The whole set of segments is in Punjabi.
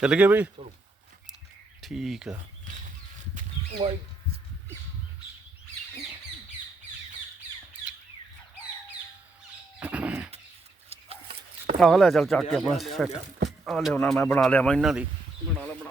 ਚੱਲ ਗਏ ਬਈ। ਠੀਕ ਆ। ਆ ਲੈ ਚੱਲ ਚੱਕ ਕੇ ਆਪਣਾ ਸੈੱਟ ਆ ਲਿਆਉਣਾ ਮੈਂ ਬਣਾ ਲਿਆ ਮੈਂ ਇਹਨਾਂ ਦੀ। ਬਣਾ ਲਾ ਬਣਾ।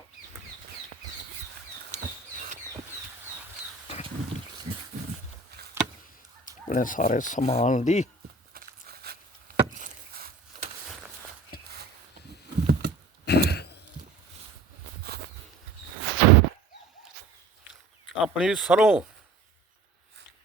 ਆਪਣੇ ਸਾਰੇ ਸਮਾਨ ਦੀ ਆਪਣੀ ਸਰੋਂ।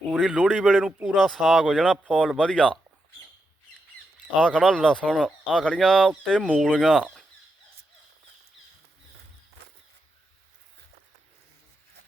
ਪੂਰੀ ਲੋਹੜੀ ਵੇਲੇ ਨੂੰ ਪੂਰਾ ਸਾਗ ਹੋ ਜਾਣਾ, ਫੁੱਲ ਵਧੀਆ। ਆ ਖੜਾ ਲਸਣ, ਆ ਖੜੀਆਂ ਉੱਤੇ ਮੂਲੀਆਂ।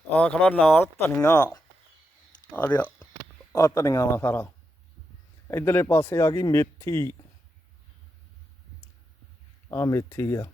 ਆ ਖੜਾ ਨਾਲ ਧਨੀਆ। ਆ ਦੇ, ਆ ਧਨੀਆ ਵਾ ਸਾਰਾ। ਇਧਰਲੇ ਪਾਸੇ ਆ ਗਈ ਮੇਥੀ। ਆ ਮੇਥੀ ਆ।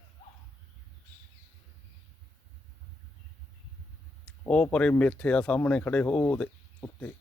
ਉਹ ਪਰੇ ਮੇਥੇ ਆ ਸਾਹਮਣੇ ਖੜੇ ਹੋ ਉਹਦੇ ਉੱਤੇ।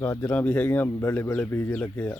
ਗਾਜਰਾਂ ਵੀ ਹੈਗੀਆਂ, ਵੇਲੇ ਵੇਲੇ ਬੀਜ ਲੱਗੇ ਆ।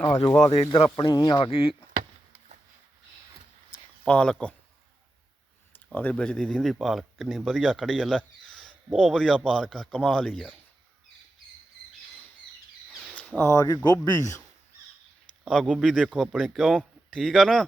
ਆ ਜੋ ਆ ਤੇ ਇੱਧਰ ਆਪਣੀ ਆ ਗਈ ਪਾਲਕ। ਆਦੇ ਵਿੱਚ ਦੀ ਦਿੰਦੀ ਪਾਲਕ, ਕਿੰਨੀ ਵਧੀਆ ਖੜੀ ਆ, ਲੈ। ਬਹੁਤ ਵਧੀਆ ਪਾਰਕ ਆ, ਕਮਾਲ ਹੀ ਆ। ਆ ਗਈ ਗੋਭੀ। ਆ ਗੋਭੀ ਦੇਖੋ ਆਪਣੀ ਕਿਉਂ ਠੀਕ ਆ ਨਾ?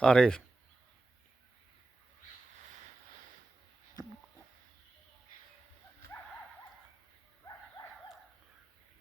ਸਾਰੇ।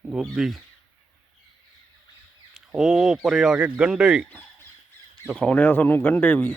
ਗੋਭੀ। ਉਹ ਪਰੇ ਆ ਕੇ ਗੰਡੇ। ਦਿਖਾਉਣੇ ਆ ਤੁਹਾਨੂੰ ਗੰਡੇ ਵੀ।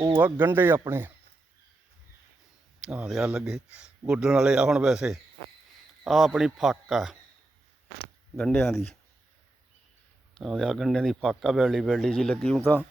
ਉਹ ਆ ਗੰਡੇ ਆਪਣੇ। ਆ ਦੇ ਆ ਲੱਗੇ, ਗੁੱਡਣ ਵਾਲੇ ਆ ਹੁਣ ਵੈਸੇ। ਆ ਆਪਣੀ ਫੱਕ ਆ ਗੰਡਿਆਂ ਦੀ। ਆ ਦੇ ਆ ਗੰਡਿਆਂ ਦੀ ਫੱਕ ਆ, ਬੈਲੀ ਬੈਲੀ ਜੀ ਲੱਗੀ ਹੂੰ ਤਾਂ।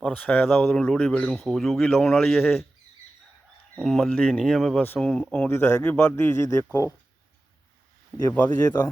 ਪਰ ਸ਼ਾਇਦ ਆ ਉਧਰੋਂ ਲੋਹੜੀ ਵੇਲੇ ਨੂੰ ਹੋ ਜੂਗੀ ਲਾਉਣ ਵਾਲੀ ਇਹ। ਮੱਲੀ ਨਹੀਂ ਐਵੇਂ ਬਸ ਊਂ ਆਉਂਦੀ ਤਾਂ ਹੈਗੀ, ਵੱਧਦੀ ਜੀ ਦੇਖੋ। ਜੇ ਵੱਧ ਜੇ ਤਾਂ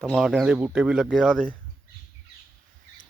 ਟਮਾਟਿਆਂ ਦੇ ਬੂਟੇ ਵੀ ਲੱਗੇ ਆ ਦੇ।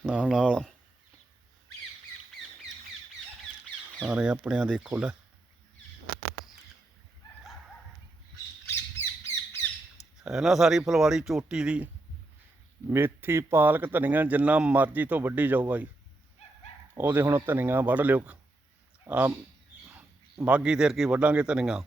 ਨਾਲ ਨਾਲ ਸਾਰੇ ਆਪਣਿਆਂ ਦੇਖੋ ਲੈ ਹੈ ਨਾ ਸਾਰੀ ਫਲਵਾੜੀ ਚੋਟੀ ਦੀ ਮੇਥੀ, ਪਾਲਕ, ਧਨੀਆ ਜਿੰਨਾ ਮਰਜ਼ੀ ਤੋਂ ਵੱਡੀ ਜਾਊ ਬਾਈ। ਉਹਦੇ ਹੁਣ ਧਨੀਆ ਵੱਢ ਲਿਓ। ਆ ਮਾਗੀ ਤੇਰ ਕੀ ਵੱਢਾਂਗੇ ਧਨੀਆ।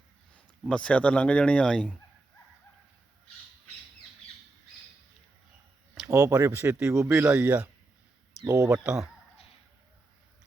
ਮੱਸਿਆ ਤਾਂ ਲੰਘ ਜਾਣੀ ਆਈ। ਉਹ ਪਰੇ ਪਛੇਤੀ ਗੋਭੀ ਲਾਈ ਆ। ਦੋ ਵੱਟਾਂ।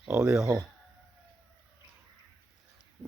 ਉਹਦੇ ਉਹ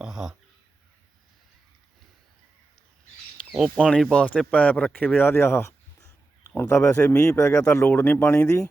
ਆਹਾ। ਉਹ ਪਾਣੀ ਵਾਸਤੇ ਪਾਈਪ ਰੱਖੇ ਵੇ ਆ ਦੇ ਆਹ। ਹੁਣ ਤਾਂ ਵੈਸੇ ਮੀਂਹ ਪੈ ਗਿਆ ਤਾਂ ਲੋੜ ਨਹੀਂ ਪਾਣੀ ਦੀ।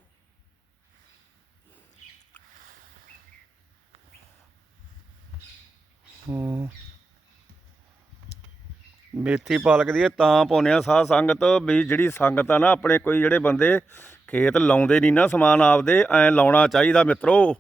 ਮੇਥੀ ਪਾਲਕ ਦੀ ਇਹ ਤਾਂ ਪਾਉਂਦੇ ਆ ਸਾਧ ਸੰਗਤ ਵੀ ਜਿਹੜੀ ਸੰਗਤ ਆ ਨਾ, ਆਪਣੇ ਕੋਈ ਜਿਹੜੇ ਬੰਦੇ ਖੇਤ ਲਾਉਂਦੇ ਨਹੀਂ ਨਾ ਸਮਾਨ ਆਪਦੇ, ਐ ਲਾਉਣਾ ਚਾਹੀਦਾ ਮਿੱਤਰੋ।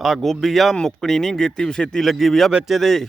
ਆ ਗੋਭੀ ਆ, ਮੁੱਕਣੀ ਨਹੀਂ, ਗੇਤੀ ਵਿਛੇਤੀ ਲੱਗੀ ਵੀ ਆ ਵਿੱਚ ਇਹਦੇ।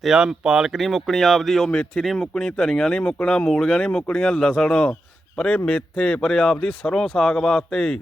ਤੇ ਆ ਪਾਲਕ ਨਹੀਂ ਮੁੱਕਣੀ ਆਪਦੀ, ਉਹ ਮੇਥੀ ਨਹੀਂ ਮੁੱਕਣੀ, ਧਨੀਆ ਨਹੀਂ ਮੁੱਕਣਾ, ਮੂਲੀਆਂ ਨਹੀਂ ਮੁੱਕਣੀਆਂ, ਲਸਣ। ਪਰ ਇਹ ਮੇਥੇ, ਪਰ ਆਪਦੀ ਸਰੋਂ ਸਾਗ ਵਾਸਤੇ।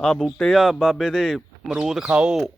ਆ ਬੂਟੇ ਆ, ਬਾਬੇ ਦੇ ਮਰੂਦ ਖਾਓ।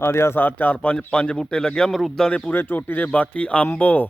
ਆ ਦੇ ਸਾਰ, ਚਾਰ, ਪੰਜ ਪੰਜ ਬੂਟੇ ਲੱਗਿਆ ਮਰੂਦਾਂ ਦੇ ਪੂਰੇ, ਚੋਟੀ ਦੇ, ਬਾਕੀ ਅੰਬ,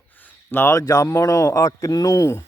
ਨਾਲ ਜਾਮਣ, ਆ ਕਿੰਨੂ।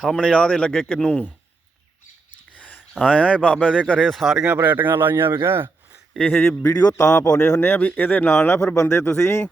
ਸਾਹਮਣੇ ਆ ਦੇ ਲੱਗੇ ਕਿੰਨੂ। ਆਇਆ ਇਹ ਬਾਬੇ ਦੇ ਘਰੇ ਸਾਰੀਆਂ ਵੈਰਾਈਟੀਆਂ ਲਾਈਆਂ ਵਿਗਾ ਇਹ ਜੀ ਵੀਡੀਓ ਤਾਂ ਪਾਉਨੇ ਹੁੰਨੇ ਆ ਵੀ ਇਹਦੇ ਨਾਲ ਨਾ ਫਿਰ ਬੰਦੇ ਤੁਸੀਂ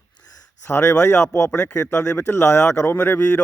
ਸਾਰੇ ਬਾਈ ਆਪੋ ਆਪਣੇ ਖੇਤਾਂ ਦੇ ਵਿੱਚ ਲਾਇਆ ਕਰੋ ਮੇਰੇ ਵੀਰ।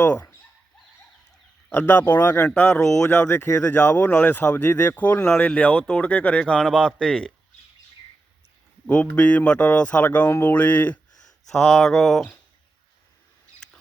ਅੱਧਾ ਪੌਣਾ ਘੰਟਾ ਰੋਜ਼ ਆਪਦੇ ਖੇਤ ਜਾਵੋ, ਨਾਲੇ ਸਬਜ਼ੀ ਦੇਖੋ, ਨਾਲੇ ਲਿਆਓ ਤੋੜ ਕੇ ਘਰੇ ਖਾਣ ਵਾਸਤੇ। ਗੋਭੀ, ਮਟਰ, ਸਲਗਮ, ਮੂਲੀ, ਸਾਗ,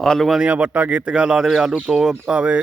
ਆਲੂਆਂ ਦੀਆਂ ਵੱਟਾਂ, ਗੀਤੀਆਂ ਲਾ ਦੇਵੇ, ਆਲੂ ਤੋ ਆਵੇ,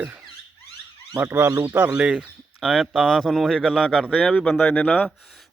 ਮਟਰ, ਆਲੂ ਧਰ ਲੇ ਐ ਤਾਂ ਤੁਹਾਨੂੰ ਇਹ ਗੱਲਾਂ ਕਰਦੇ ਆ ਵੀ ਬੰਦਾ ਇੰਨੇ ਨਾਲ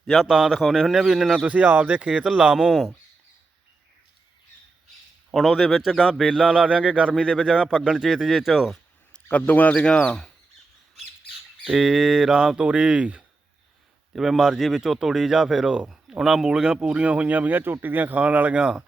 ਜਾਂ ਤਾਂ ਦਿਖਾਉਨੇ ਹੁੰਨੇ ਆ ਵੀ ਇੰਨੇ ਨਾਲ ਤੁਸੀਂ ਆਪਦੇ ਖੇਤ ਲਾਵੋ। ਹੁਣ ਉਹਦੇ ਵਿੱਚ ਗਾਂ ਬੇਲਾਂ ਲਾ ਦਿਆਂਗੇ, ਗਰਮੀ ਦੇ ਵਿੱਚ ਗਾਂ ਫੱਗਣ ਚੇਤ ਜੇ ਚ, ਕੱਦੂਆਂ ਦੀਆਂ। ਤੇ ਰਾਮ ਤੋਰੀ, ਜਿਵੇਂ ਮਰਜ਼ੀ ਵਿੱਚੋਂ ਤੋੜੀ ਜਾ ਫਿਰ। ਉਹਨਾਂ ਮੂਲੀਆਂ ਪੂਰੀਆਂ ਹੋਈਆਂ ਵੀਆਂ, ਚੋਟੀ ਦੀਆਂ ਖਾਣ ਵਾਲੀਆਂ।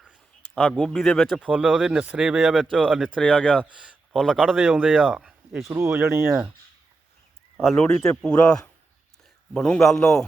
ਆ ਗੋਭੀ ਦੇ ਵਿੱਚ ਫੁੱਲ, ਉਹਦੇ ਨਿਸਰੇ ਵੇ ਆ ਵਿੱਚ, ਆਹ ਨਿਸਰੇ ਆ ਗਿਆ। ਫੁੱਲ ਕੱਢਦੇ ਆਉਂਦੇ ਆ, ਇਹ ਸ਼ੁਰੂ ਹੋ ਜਾਣੀ ਆ। ਆ ਲੋਹੜੀ ਤੇ ਪੂਰਾ ਬਣੂ ਗੱਲ। ਉਹ